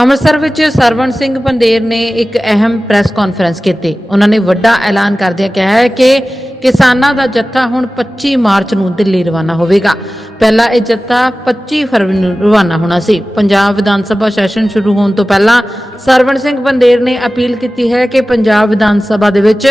ਅੰਮ੍ਰਿਤਸਰ ਵਿੱਚ ਸਰਵਣ ਸਿੰਘ ਪੰਦੇਰ ਨੇ ਇੱਕ ਅਹਿਮ ਪ੍ਰੈਸ ਕਾਨਫਰੰਸ ਕੀਤੀ। ਉਹਨਾਂ ਨੇ ਵੱਡਾ ਐਲਾਨ ਕਰਦਿਆਂ ਕਿਹਾ ਹੈ ਕਿ ਕਿਸਾਨਾਂ ਦਾ ਜੱਥਾ ਹੁਣ 25 ਮਾਰਚ ਨੂੰ ਦਿੱਲੀ ਰਵਾਨਾ ਹੋਵੇਗਾ। ਪਹਿਲਾਂ ਇਹ ਜੱਥਾ 25 ਫਰਵਰੀ ਨੂੰ ਰਵਾਨਾ ਹੋਣਾ ਸੀ। ਪੰਜਾਬ ਵਿਧਾਨ ਸਭਾ ਸੈਸ਼ਨ ਸ਼ੁਰੂ ਹੋਣ ਤੋਂ ਪਹਿਲਾਂ ਸਰਵਣ ਸਿੰਘ ਪੰਦੇਰ ਨੇ ਅਪੀਲ ਕੀਤੀ ਹੈ ਕਿ ਪੰਜਾਬ ਵਿਧਾਨ ਸਭਾ ਦੇ ਵਿੱਚ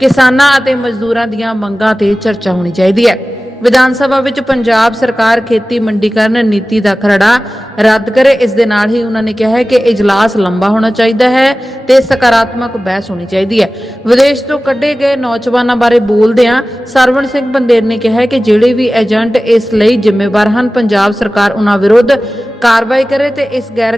ਕਿਸਾਨਾਂ ਅਤੇ ਮਜ਼ਦੂਰਾਂ ਦੀਆਂ ਮੰਗਾਂ ਤੇ ਚਰਚਾ ਹੋਣੀ ਚਾਹੀਦੀ ਹੈ। ਵਿਧਾਨ ਸਭਾ ਵਿੱਚ ਪੰਜਾਬ ਸਰਕਾਰ ਖੇਤੀ ਮੰਡੀਕਰਨ ਨੀਤੀ ਦਾ ਖਰੜਾ ਰੱਦ ਕਰੇ। ਇਸ ਦੇ ਨਾਲ ਹੀ ਉਹਨਾਂ ਨੇ ਕਿਹਾ ਹੈ ਕਿ ਇਜਲਾਸ ਲੰਬਾ ਹੋਣਾ ਚਾਹੀਦਾ ਹੈ ਤੇ ਸਕਾਰਾਤਮਕ ਬਹਿਸ ਹੋਣੀ ਚਾਹੀਦੀ ਹੈ। ਵਿਦੇਸ਼ ਤੋਂ ਕੱਢੇ ਗਏ ਨੌਜਵਾਨਾਂ ਬਾਰੇ ਬੋਲਦਿਆਂ ਸਰਵਣ ਸਿੰਘ ਬੰਦੇਰ ਨੇ ਕਿਹਾ ਕਿ ਜਿਹੜੇ ਵੀ ਏਜੰਟ ਇਸ ਲਈ ਜ਼ਿੰਮੇਵਾਰ ਹਨ, ਪੰਜਾਬ ਸਰਕਾਰ ਉਹਨਾਂ ਵਿਰੁੱਧ ਕਾਰਵਾਈ ਕਰੇ ਤੇ ਇਸ ਗੈਰ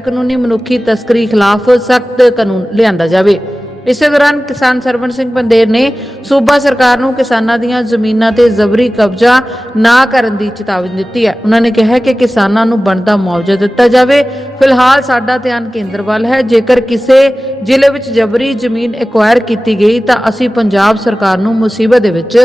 ਕਾਨੂੰਨੀ ਮਨੁੱਖੀ ਤਸਕਰੀ ਖਿਲਾਫ ਸਖਤ ਕਾਨੂੰਨ ਲਿਆਂਦਾ ਜਾਵੇ। ਇਸੇ ਦੌਰਾਨ ਕਿਸਾਨ ਸਰਵਣ ਸਿੰਘ ਬੰਦੇਰ ਨੇ ਸੂਬਾ ਸਰਕਾਰ ਨੂੰ ਕਿਸਾਨਾਂ ਦੀਆਂ ਜ਼ਮੀਨਾਂ ਤੇ ਜ਼ਬਰੀ ਕਬਜ਼ਾ ਨਾ ਕਰਨ ਦੀ ਚੇਤਾਵਨੀ ਦਿੱਤੀ ਹੈ। ਉਹਨਾਂ ਨੇ ਕਿਹਾ ਕਿ ਕਿਸਾਨਾਂ ਨੂੰ ਬਣਦਾ ਮੁਆਵਜ਼ਾ ਦਿੱਤਾ ਜਾਵੇ। ਫਿਲਹਾਲ ਸਾਡਾ ਧਿਆਨ ਕੇਂਦਰ ਵੱਲ ਹੈ। ਜੇਕਰ ਕਿਸੇ ਜ਼ਿਲ੍ਹੇ ਵਿੱਚ ਜ਼ਬਰੀ ਜ਼ਮੀਨ ਐਕਵਾਇਰ ਕੀਤੀ ਗਈ ਤਾਂ ਅਸੀਂ ਪੰਜਾਬ ਸਰਕਾਰ ਨੂੰ ਮੁਸੀਬਤ ਦੇ ਵਿੱਚ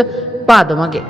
ਪਾ ਦੇਵਾਂਗੇ।